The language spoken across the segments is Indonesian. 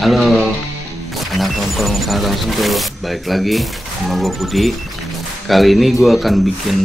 Halo, anak nongkrong saat langsung tuh balik lagi sama gue Budi. Kali ini gue akan bikin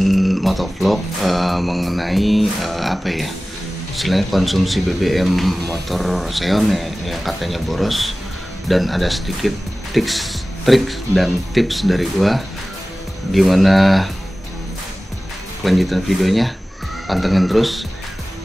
motovlog eh, mengenai eh, apa ya? Istilahnya konsumsi BBM motor Xeon ya, yang katanya boros. Dan ada sedikit tips, trik dan tips dari gue gimana kelanjutan videonya. Pantengin terus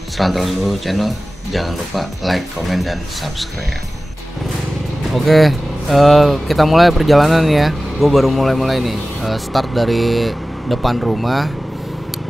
Serantal Solo channel. Jangan lupa like, komen, dan subscribe Oke, eh, kita mulai perjalanan ya. Gue baru mulai-mulai nih. Eh, start dari depan rumah.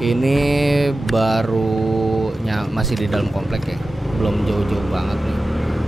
Ini baru nya masih di dalam komplek ya. Belum jauh-jauh banget nih.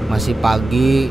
Masih pagi,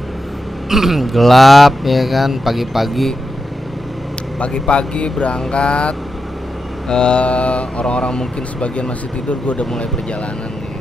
gelap ya kan. Pagi-pagi, pagi-pagi berangkat. Eh, Orang-orang mungkin sebagian masih tidur. Gue udah mulai perjalanan nih.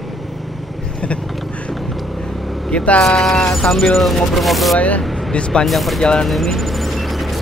Kita sambil ngobrol-ngobrol aja di sepanjang perjalanan ini.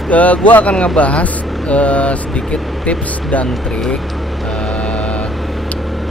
Uh, gue akan ngebahas eh, sedikit tips dan trik eh,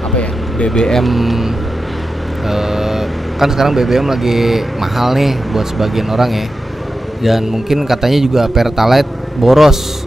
apa ya BBM eh, kan sekarang BBM lagi mahal nih buat sebagian orang ya. Dan mungkin katanya juga pertalite boros.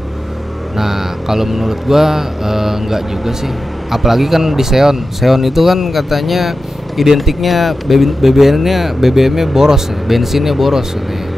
Nah kalau menurut gua eh, nggak juga sih. Apalagi kan di Xeon. Xeon itu kan katanya identiknya BBM-nya BBM-nya boros bensinnya boros katanya.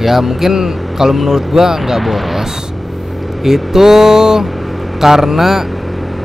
ya mungkin kalau menurut gua nggak boros. Itu karena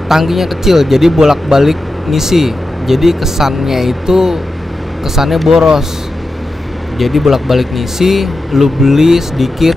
tangkinya kecil jadi bolak-balik ngisi. Jadi kesannya itu kesannya boros. Jadi bolak-balik ngisi lu beli sedikit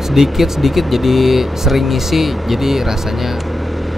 sedikit sedikit jadi sering ngisi jadi rasanya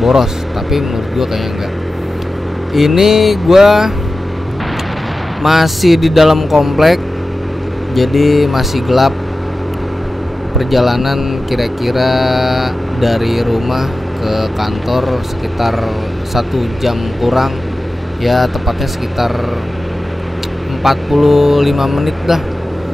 boros. Tapi menurut gua kayaknya enggak ini gua masih di dalam komplek jadi masih gelap. Perjalanan kira-kira dari rumah ke kantor sekitar satu jam kurang. Ya tepatnya sekitar 45 menit dah.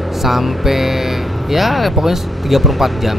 Sampai ya pokoknya 3 per 4 jam.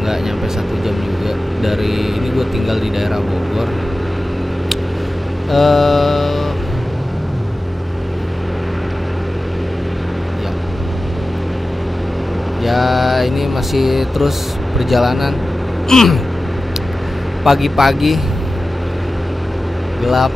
Nggak nyampe satu jam juga. Dari ini gue tinggal di daerah Bogor. Eh ya ya ini masih terus perjalanan. Pagi-pagi gelap.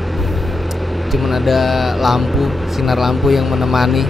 Cuman ada lampu sinar lampu yang menemani.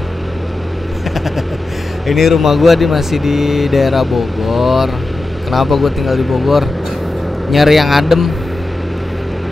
Ini rumah gua di masih di daerah Bogor. Kenapa gue tinggal di Bogor? Nyari yang adem.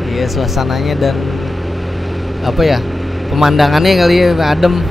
Iya suasananya dan apa ya pemandangannya kali ya adem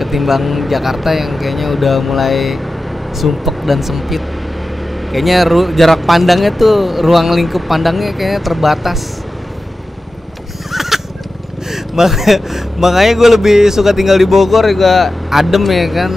ketimbang Jakarta yang kayaknya udah mulai sumpek dan sempit. Kayaknya ru- jarak pandangnya tuh ruang lingkup pandangnya kayaknya terbatas. Mak- makanya gue lebih suka tinggal di Bogor juga adem ya kan.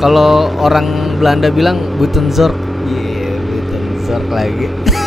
Kalau orang Belanda bilang Butenzorg iya Butenzorg lagi.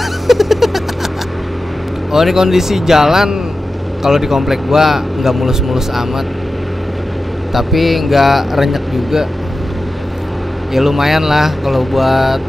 Oh ini kondisi jalan kalau di komplek gua nggak mulus-mulus amat tapi nggak renyek juga. Ya lumayan lah kalau buat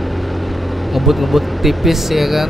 ngebut-ngebut tipis ya kan?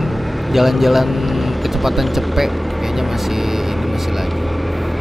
Jalan-jalan kecepatan cepet kayaknya masih ini masih lagi.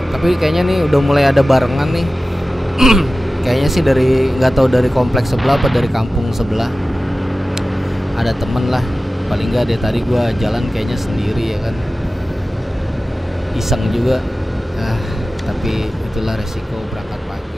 Tapi kayaknya nih udah mulai ada barengan nih. Kayaknya sih dari nggak tahu dari kompleks sebelah apa dari kampung sebelah. Ada temen lah. Paling nggak deh tadi gua jalan kayaknya sendiri ya kan? Iseng juga. Ah tapi itulah resiko berangkat pagi